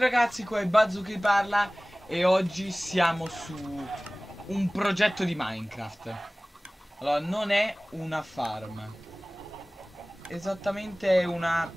ragazzi, qua è Bazzu che parla e oggi siamo su un progetto di Minecraft. Allora, non è una farm. Esattamente è una...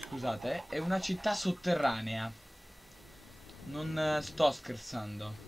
Scusate, è una città sotterranea. Non eh, sto scherzando.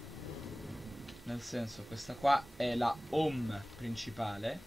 Nel senso, questa qua è la home principale.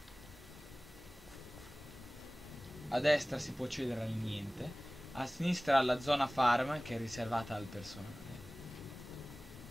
A destra si può accedere al niente a sinistra la zona farm che è riservata al personale.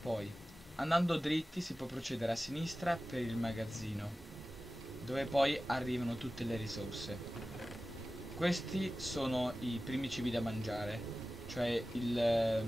Poi, andando dritti si può procedere a sinistra per il magazzino, dove poi arrivano tutte le risorse. Questi sono i primi cibi da mangiare, cioè il,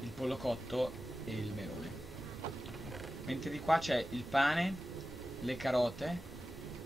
il pollo cotto e il melone. Mentre di qua c'è il pane, le carote,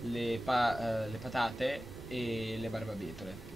le, pa uh, le patate e le barbabietole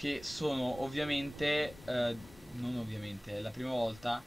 che sono ovviamente, eh, non ovviamente, è la prima volta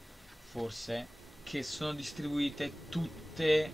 forse, che sono distribuite tutte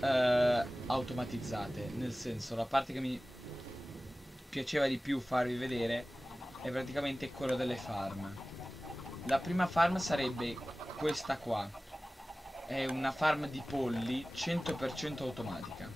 eh, automatizzate, nel senso la parte che mi piaceva di più farvi vedere è praticamente quella delle farm. La prima farm sarebbe questa qua, è una farm di polli 100% automatica,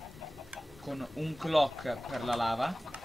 con un clock per la lava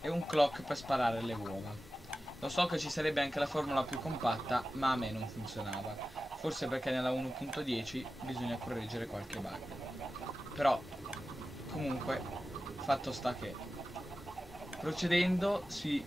e un clock per sparare le uova. Lo so che ci sarebbe anche la formula più compatta, ma a me non funzionava. Forse perché nella 1.10 bisogna correggere qualche bug. Però, comunque, fatto sta che procedendo si,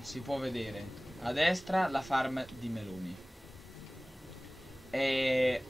si può vedere a destra la farm di meloni. È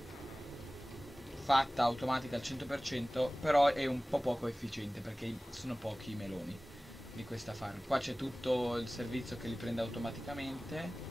fatta automatica al 100%, però è un po' poco efficiente perché sono pochi i meloni di questa farm qua c'è tutto il servizio che li prende automaticamente.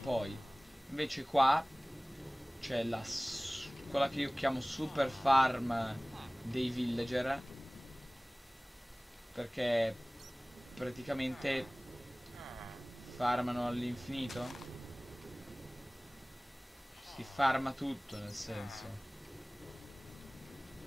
Poi invece qua c'è la quella che io chiamo super farm dei villager. Perché praticamente farmano all'infinito. Si farma tutto nel senso.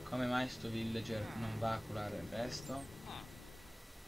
Come mai sto villager non va a curare il resto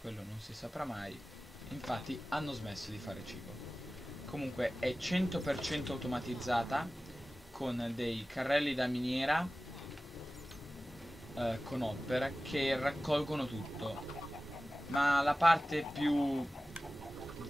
quello non si saprà mai infatti hanno smesso di fare cibo. Comunque è 100% automatizzata con dei carrelli da miniera eh, con hopper che raccolgono tutto. Ma la parte più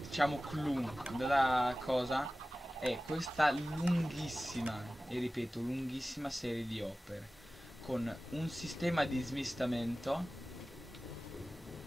diciamo clou della cosa è questa lunghissima e ripeto lunghissima serie di hopper con un sistema di smistamento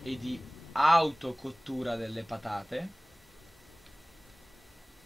e di autocottura delle patate.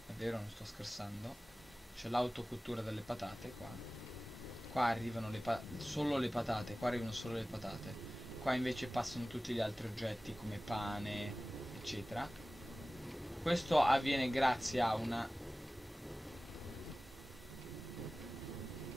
È vero non sto scherzando. C'è l'autocottura delle patate qua. Qua arrivano le solo le patate qua arrivano solo le patate. Qua invece passano tutti gli altri oggetti come pane eccetera. Questo avviene grazie a una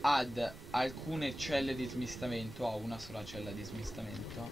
ad alcune celle di smistamento a una sola cella di smistamento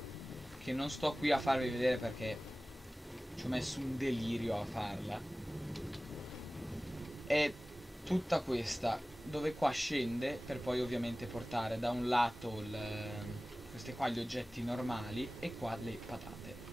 che non sto qui a farvi vedere perché ci ho messo un delirio a farla è tutta questa dove qua scende per poi ovviamente portare da un lato il, questi qua gli oggetti normali e qua le patate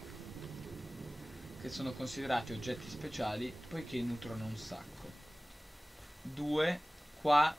che sono considerati oggetti speciali poiché nutrono un sacco. Due qua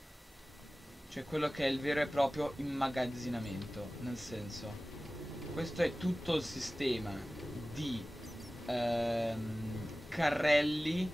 c'è quello che è il vero e proprio immagazzinamento nel senso questo è tutto il sistema di ehm, carrelli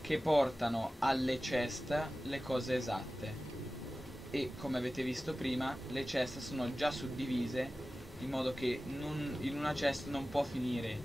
che portano alle ceste le cose esatte. E come avete visto prima le ceste sono già suddivise in modo che non, in una cesta non può finire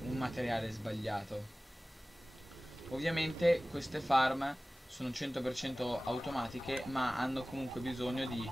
un materiale sbagliato. Ovviamente queste farm sono 100% automatiche ma hanno comunque bisogno di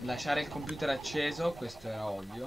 lasciare il computer acceso, questo era ovvio,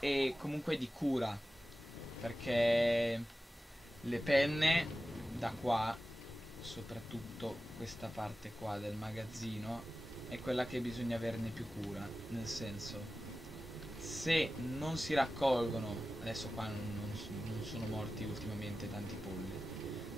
e comunque di cura, perché le penne da qua, soprattutto questa parte qua del magazzino, è quella che bisogna averne più cura, nel senso se non si raccolgono, adesso qua non, non, sono morti ultimamente tanti polli,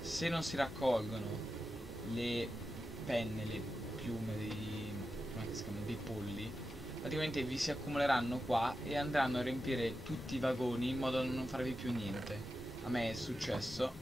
se non si raccolgono le penne, le piume dei, dei polli, praticamente vi si accumuleranno qua e andranno a riempire tutti i vagoni in modo da non farvi più niente. A me è successo.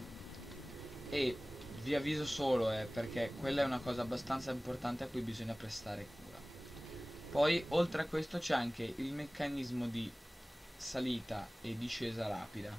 E vi avviso solo eh, perché quella è una cosa abbastanza importante a cui bisogna prestare cura. Poi oltre a questo c'è anche il meccanismo di salita e discesa rapida.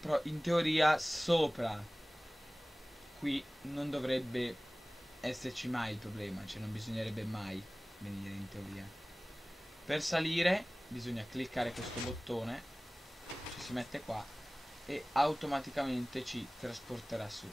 Però in teoria sopra qui non dovrebbe esserci mai il problema cioè non bisognerebbe mai venire in teoria. Per salire bisogna cliccare questo bottone ci si mette qua e automaticamente ci trasporterà su.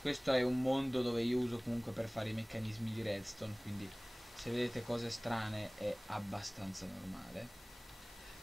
Questo è un mondo dove io uso comunque per fare i meccanismi di redstone quindi se vedete cose strane è abbastanza normale.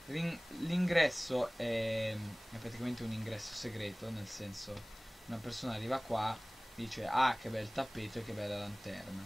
L'ingresso è, è praticamente un ingresso segreto nel senso una persona arriva qua dice ah che bel tappeto e che bella lanterna.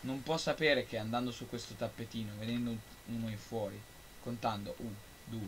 Non può sapere che andando su questo tappetino vedendo uno in fuori contando 1 2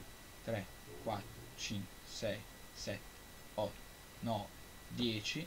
3 4 5 6 7 8 9 10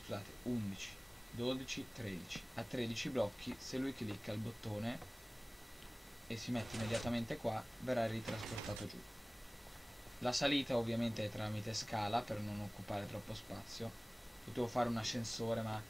scusate 11 12 13 a 13 blocchi se lui clicca il bottone e si mette immediatamente qua verrà ritrasportato giù. La salita ovviamente è tramite scala per non occupare troppo spazio potevo fare un ascensore ma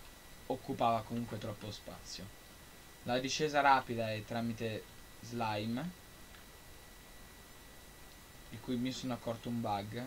occupava comunque troppo spazio. La discesa rapida è tramite slime di cui mi sono accorto un bug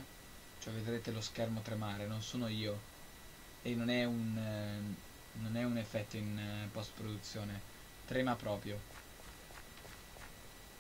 cioè vedrete lo schermo tremare non sono io. E non è un eh, non è un effetto in eh, post produzione trema proprio.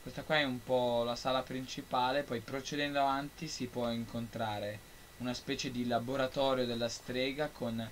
Questa qua è un po' la sala principale poi procedendo avanti si può incontrare una specie di laboratorio della strega con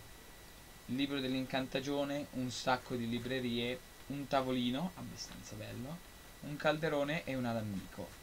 il libro dell'incantagione, un sacco di librerie, un tavolino abbastanza bello, un calderone e un alambico.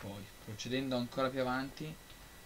Poi, procedendo ancora più avanti,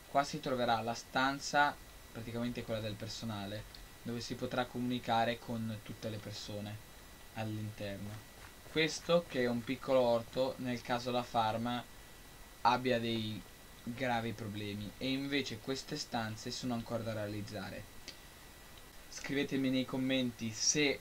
qua si troverà la stanza, praticamente quella del personale, dove si potrà comunicare con tutte le persone all'interno. Questo che è un piccolo orto nel caso la farma abbia dei gravi problemi e invece queste stanze sono ancora da realizzare. Scrivetemi nei commenti se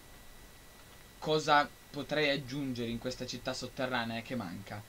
cosa potrei aggiungere in questa città sotterranea che manca.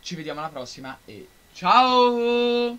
Ci vediamo alla prossima e ciao!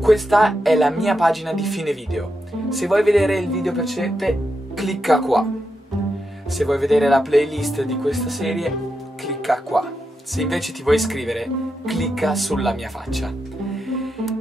Questa è la mia pagina di fine video. Se vuoi vedere il video precedente, clicca qua. Se vuoi vedere la playlist di questa serie, clicca qua. Se invece ti vuoi iscrivere, clicca sulla mia faccia.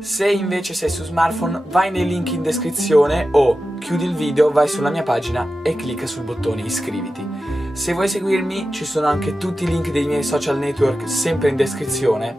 Se invece sei su smartphone, vai nei link in descrizione o chiudi il video, vai sulla mia pagina e clicca sul bottone iscriviti. Se vuoi seguirmi, ci sono anche tutti i link dei miei social network sempre in descrizione.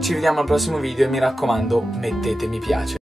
Ci vediamo al prossimo video e mi raccomando, mettete mi piace.